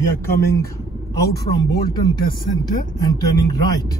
we are coming out from Bolton Test Center and turning right.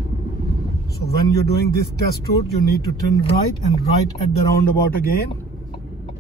So when you're doing this test route, you need to turn right and right at the roundabout again.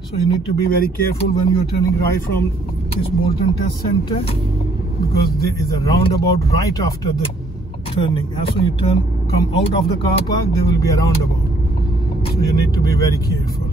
So you need to be very careful when you're turning right from this Bolton Test Center because there is a roundabout right after the turning. As soon as you turn, come out of the car park, there will be a roundabout. So you need to be very careful.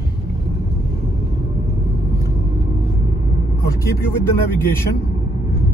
I'll keep you with the navigation.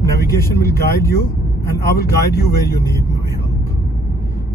Navigation will guide you and I will guide you where you need my help.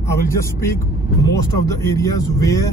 I will just speak most of the areas where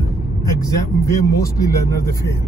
exam where mostly learners they fail.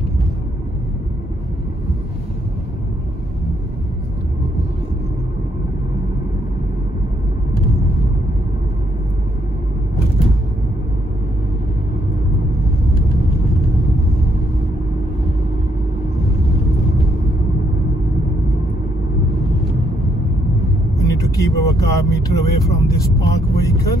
Car meter away from this park vehicle.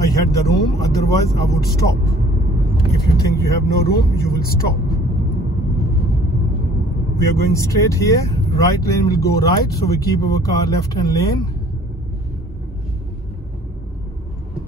I had the room, otherwise I would stop. If you think you have no room, you will stop. We are going straight here. Right lane will go right, so we keep our car left hand lane.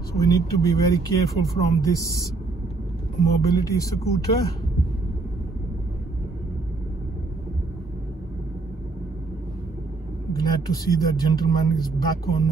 So we need to be very careful from this mobility scooter. Glad to see that gentleman is back on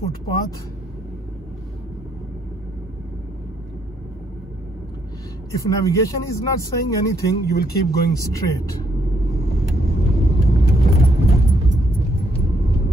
footpath. If navigation is not saying anything you will keep going straight.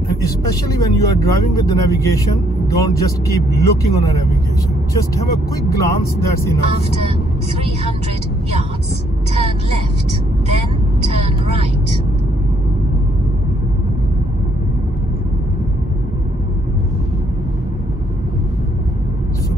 And especially when you are driving with the navigation don't just keep looking on a navigation. Just have a quick glance that's enough. After 300 yards turn left then turn right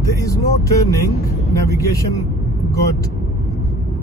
there is no turning navigation got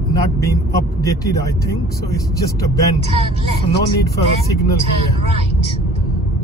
not been updated i think. So it's just a bend. Left, so no need for a signal here. right.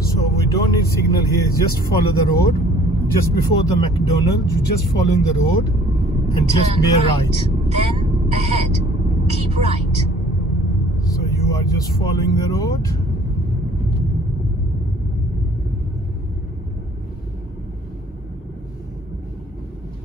so we don't need signal here. Just follow the road. Just before the mcdonald's you just following the road and turn just bear right. right. then ahead. Keep right. So you are just following the road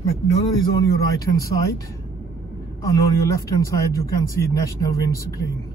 McDonald is on your right hand side and on your left hand side you can see national windscreen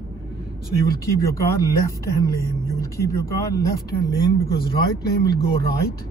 so you will keep your car left hand lane. You will keep your car left hand lane because right lane will go right.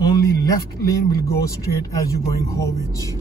Only left lane will go straight as you're going Horwich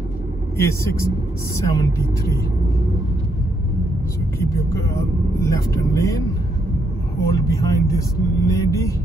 A673 so keep your car left hand lane. Hold behind this lady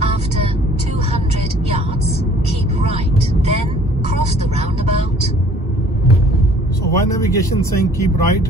After 200 yards, keep right, then cross the roundabout. So why navigation saying keep right?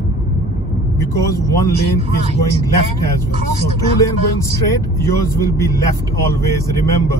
Because one lane Keep is right, going left as well. So two lane going straight, yours will be left always, remember.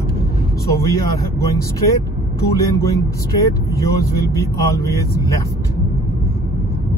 So we are going straight, two lane going straight, yours will be always left.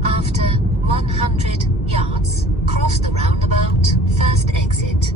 After 100 yards, cross the roundabout, first exit.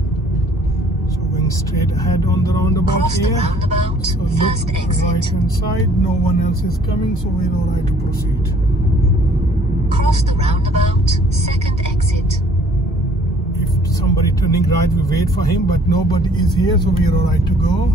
Going straight ahead on the roundabout Cross the here. roundabout, So first look exit. right hand side, no one else is coming, so we're alright to proceed. Cross the roundabout, second exit. If somebody turning right, we wait for him, but nobody is here, so we are alright to go.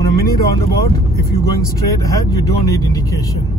On a mini roundabout, if you're going straight ahead, you don't need indication.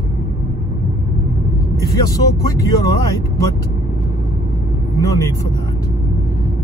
If you're so quick, you're alright, but no need for that.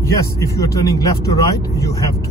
Yes, if you're turning left to right, you have to.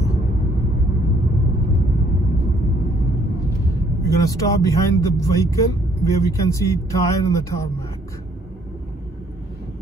We're gonna stop behind the vehicle where we can see tire and the tarmac.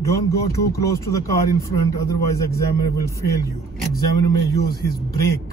Don't go too close to the car in front, otherwise examiner will fail you. Examiner may use his brake.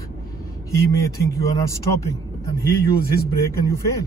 He may think you are not stopping, and he use his brake and you fail.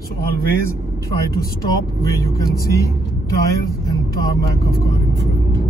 So always try to stop where you can see tires and tarmac of car in front.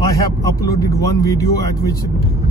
I have uploaded one video at which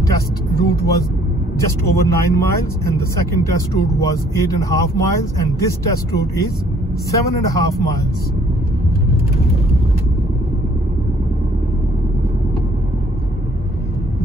test route was just over nine miles and the second test route was eight and a half miles and this test route is seven and a half miles.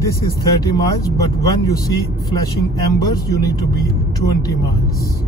This is 30 miles but when you see flashing embers you need to be 20 miles.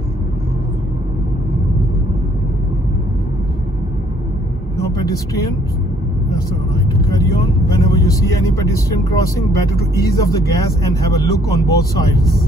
No pedestrian that's all right. Carry on. Whenever you see any pedestrian crossing better to ease off the gas and have a look on both sides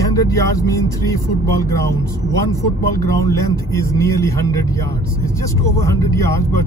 yards mean three football grounds. One football ground length is nearly 100 yards. It's just over 100 yards, but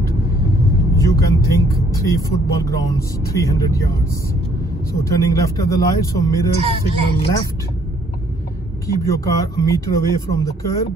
you can think three football grounds, 300 yards. So turning left at the light, so mirrors signal left. left. Keep your car a meter away from the curb.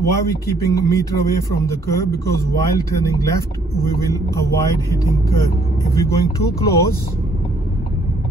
Why are we keeping a meter away from the curb? Because while turning left, we will avoid hitting curb. If we're going too close,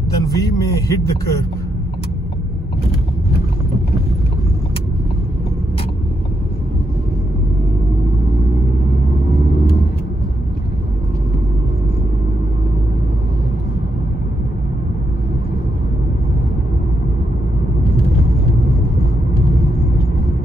then we may hit the curb.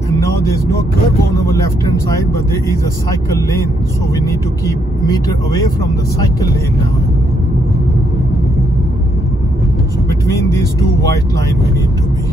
And now there's no curb on our left hand side but there is a cycle lane so we need to keep meter away from the cycle lane now these two white lines we need to be.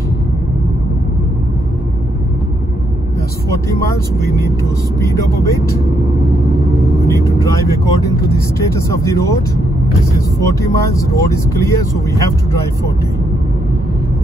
That's 40 miles. We need to speed up a bit. We need to drive according to the status of the road. This is 40 miles. Road is clear, so we have to drive 40.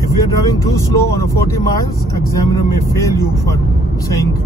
If we are driving too slow on a 40 miles, examiner may fail you for saying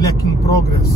lacking progress.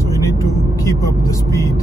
So you need to keep up the speed.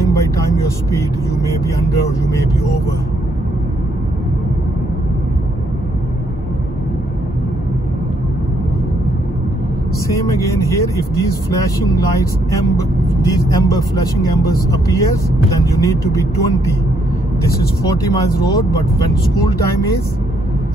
time by time your speed you may be under or you may be over. Same again here if these flashing lights ember these ember flashing embers appears then you need to be 20 this is 40 miles road but when school time is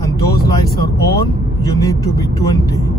and those lights are on you need to be 20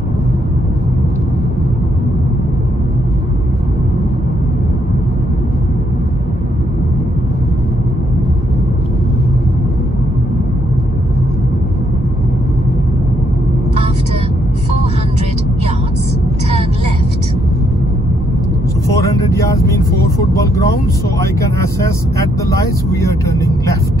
football ground so I can assess at the lights we are turning left.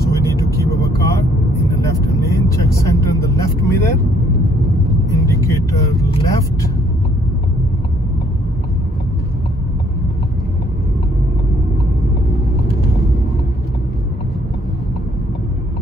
So we need to keep our car in the left lane check center in the left mirror indicator left.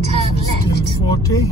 Turn left. Still 40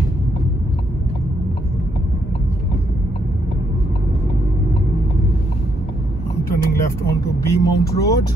turning left onto Beaumont Road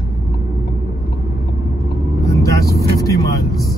that's 50 miles.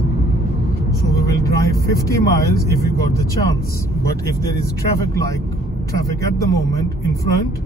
So we will drive 50 miles if we got the chance. But if there is traffic like traffic at the moment in front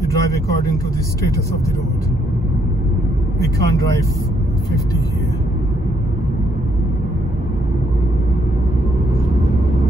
we drive according to the status of the road. We can't drive 50 here.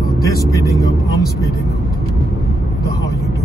Now they're speeding up I'm speeding up. The how you do.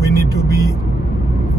We need to be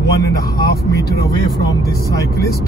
one and a half meter away from this cyclist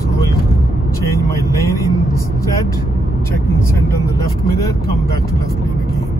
so we'll change my lane instead checking center on the left mirror come back to left lane again.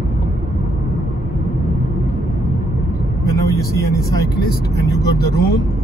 Whenever you see any cyclist and you got the room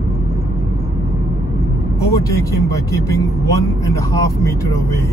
overtake him by keeping one and a half meter away.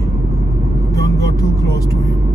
Don't go too close to him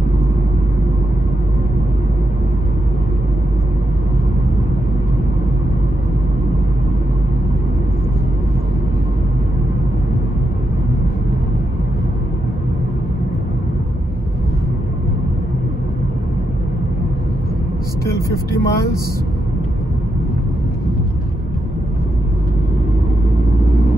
still 50 miles.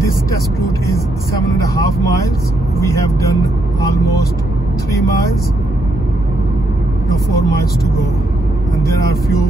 This test route is seven and a half miles. We have done almost three miles. No four miles to go. And there are few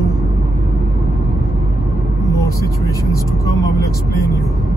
more situations to come. I will explain you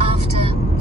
After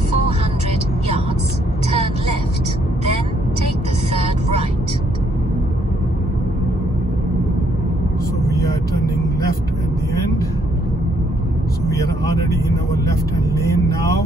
400 yards, turn left, then take the third right. So we are turning left at the end. So we are already in our left hand lane now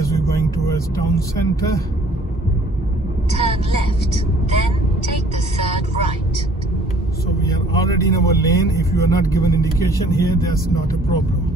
as we're going towards town center. Turn left, then take the third right. So we are already in our lane. If you are not given indication here, that's not a problem.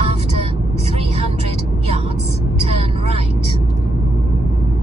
After 300 yards, turn right.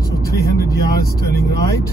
So 300 yards turning right.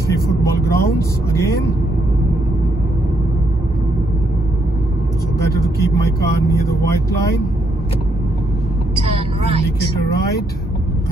Three football grounds again. So better to keep my car near the white line. Turn right. indicator right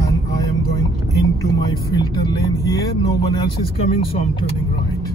and I am going into my filter lane here no one else is coming so I'm turning right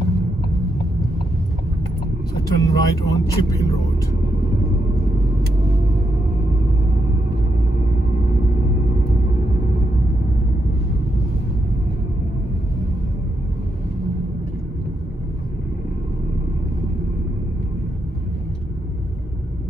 so I turn right on Chip Hill Road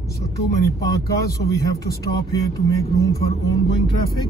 so too many park cars so we have to stop here to make room for ongoing traffic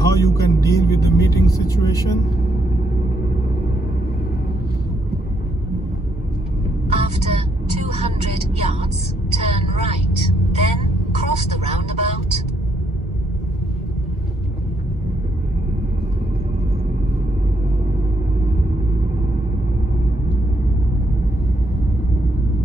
how you can deal with the meeting situation After 200 yards, turn right, then cross the roundabout.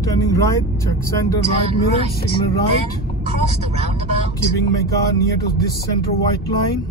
turning right check center right Turn mirror right, signal right. cross the roundabout. keeping my car near to this center white line.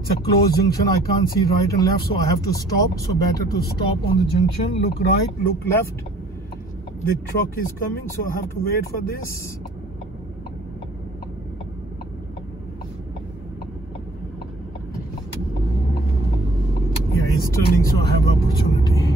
It's a closed junction. I can't see right and left so i have to stop. So better to stop on the junction. Look right look left. The truck is coming so i have to wait for this. Yeah it's turning so i have opportunity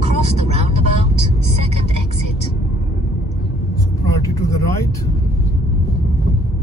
Cross the roundabout, second exit. so priority to the right.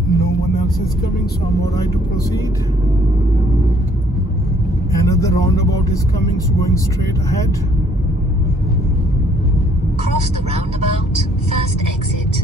No one else is coming so i'm all right to proceed. Another roundabout is coming so going straight ahead. Cross the roundabout, first exit.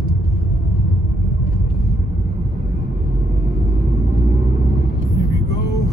Here we go.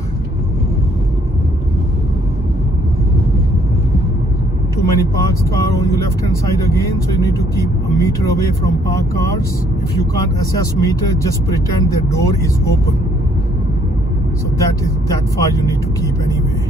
Car on your left hand side again, so you need to keep a meter away from parked cars. If you can't assess meter, just pretend the door is open. So that is that far you need to keep anyway.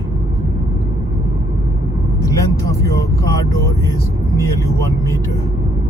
The length of your car door is nearly one meter.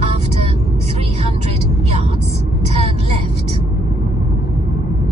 After 300 yards, turn left.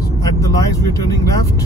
So at the lights we're turning left.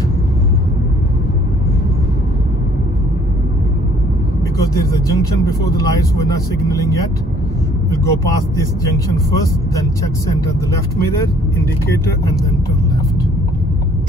Because there's a junction before the lights, we're not signaling yet. We'll go past this junction first, then check center the left mirror, indicator, and then turn left.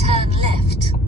Turn left.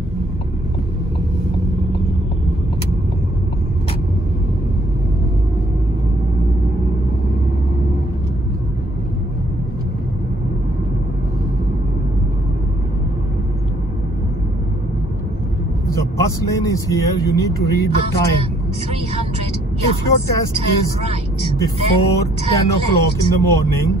Bus lane is here, you need to read the After time. 300 yards, If your test is right, before 10 o'clock in the morning,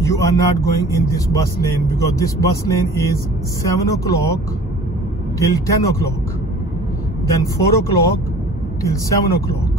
you are not going in this bus lane because this bus lane is 7 o'clock till 10 o'clock, then 4 o'clock till 7 o'clock.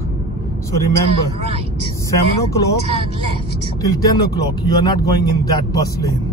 So remember, right, 7 o'clock till 10 o'clock, you are not going in that bus lane.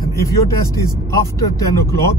And if your test is after 10 o'clock,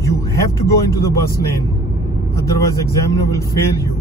you have to go into the bus lane. Otherwise, examiner will fail you.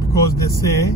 Because they say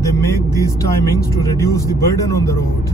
they make these timings to reduce the burden on the road.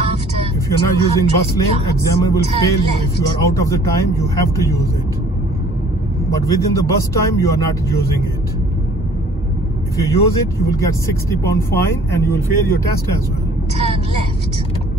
After If you're not using bus lane, yards, examiner will fail you. If you are out of the time, you have to use it. But within the bus time, you are not using it. If you use it, you will get 60 pound fine and you will fail your test as well. Turn left.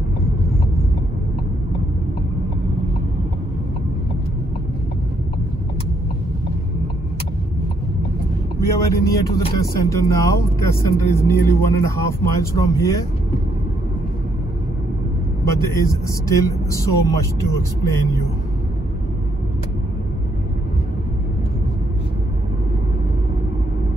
We are very near to the test center now. Test center is nearly one and a half miles from here. But there is still so much to explain you.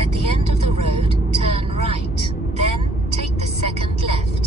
At the end of the road, turn right. Then take the second left.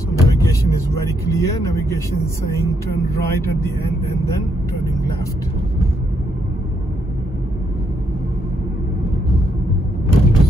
So navigation is very clear. Navigation is saying turn right at the end and then turning left.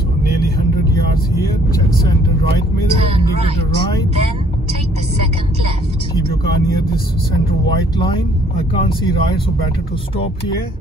So nearly 100 yards here. Center right mirror, Turn indicator right. right. Then take the second left. Keep your car near this center white line. I can't see right, so better to stop here.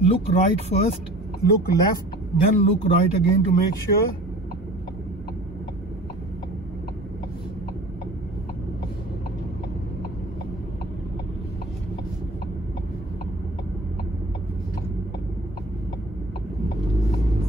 Look right first, look left, then look right again to make sure.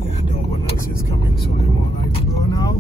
Yeah, no one else is coming, so I'm all right to go now.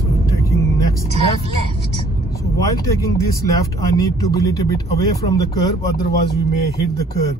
So taking next Turn left. left. So while taking this left, I need to be a little bit away from the curb, otherwise we may hit the curb.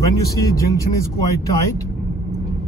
When you see junction is quite tight,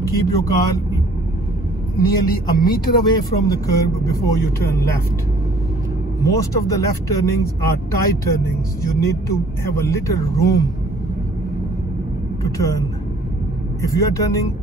keep your car nearly a meter away from the curb before you turn left. Most of the left turnings are tight turnings. You need to have a little room to turn. If you are turning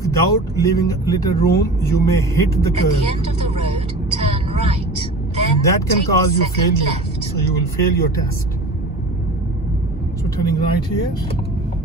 without leaving a little room, you may hit the At the end of the road, turn right. Then That can cause you failure. left. So you will fail your test. So turning right here.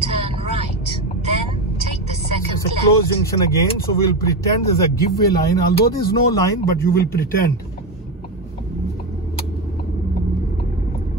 Turn right. Then take the second It's a left. closed junction again. So we'll pretend there's a giveaway line. Although there's no line, but you will pretend.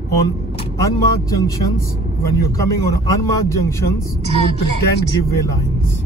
On unmarked junctions, when you're coming on unmarked junctions, you will pretend left. giveaway lines.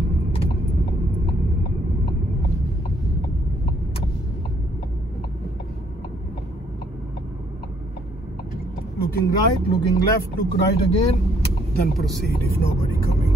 Looking right, looking left, look right again, then proceed if nobody coming.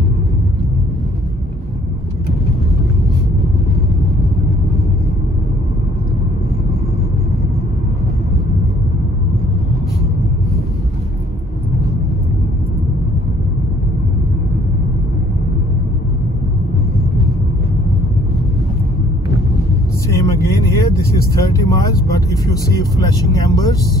Same again here, this is 30 miles, but if you see flashing embers,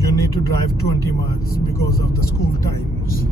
you need to drive 20 miles because of the school times.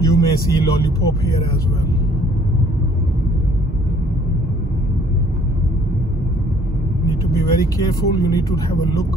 You may see lollipop here as well. Need to be very careful, you need to have a look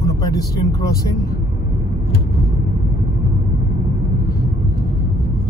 on a pedestrian crossing.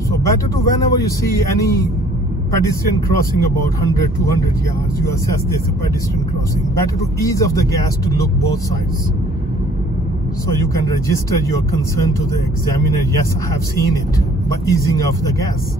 So better to whenever you see any pedestrian crossing about 100 200 yards you assess this a pedestrian crossing better to ease of the gas to look both sides So you can register your concern to the examiner. Yes, I have seen it, but easing of the gas.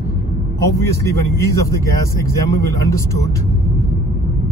Obviously, when you ease of the gas, examiner will understood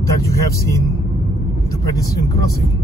that you have seen the pedestrian crossing.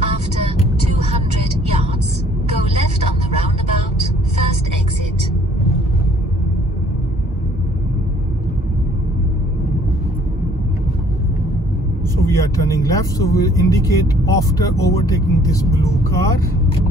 After 200 yards, go left on the roundabout, first exit. So we are turning left, so we'll indicate after overtaking this blue car.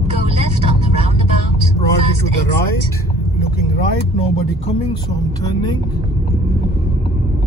Go left on the roundabout, Priority to the exit. right, looking right, nobody coming, so I'm turning.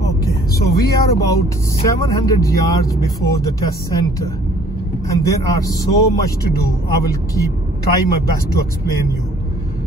Okay, so we are about 700 yards before the test center, and there are so much to do. I will keep try my best to explain you.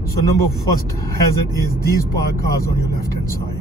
So number first hazard is these parked cars on your left hand side.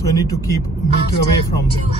So you need to keep meter After away from them.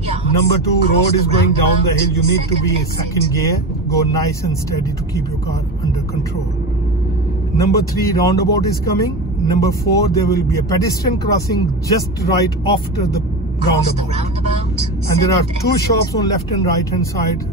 yards, Number two, road is going down the hill. You need to be in second gear. Go nice and steady to keep your car under control. Number three, roundabout is coming. Number four, there will be a pedestrian crossing just right after the Cross the roundabout. roundabout, And there are two exit. shops on left and right hand side.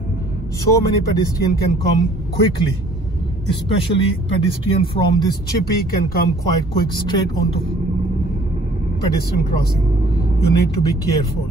So many pedestrian can come quickly. Especially pedestrian from this chippy can come quite quick straight onto pedestrian crossing. You need to be careful.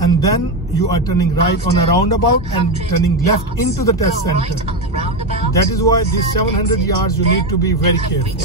And then you are turning right on a roundabout and turning left into the test center. right That is why these 700 yards you need to be very careful.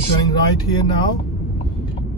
So turning right here now.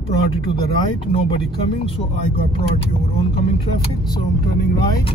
Priority to the right, nobody coming, so I got priority over oncoming traffic. So I'm turning right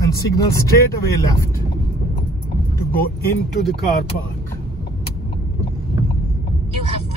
and signal straight away left to go into the car park.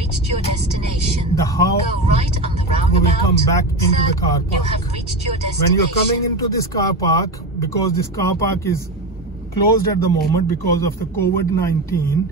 You reached your destination. The how Go right on the roundabout. come back into the Third- car You park. have reached your destination. when you're coming into this car park, because this car park is closed at the moment because of the COVID-19,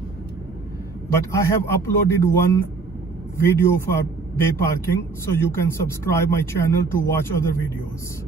but I have uploaded one video for day parking, so you can subscribe my channel to watch other videos.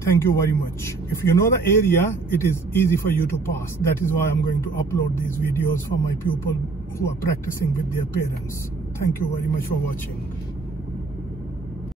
Thank you very much. If you know the area, it is easy for you to pass. That is why I'm going to upload these videos for my pupil who are practicing with their parents. Thank you very much for watching.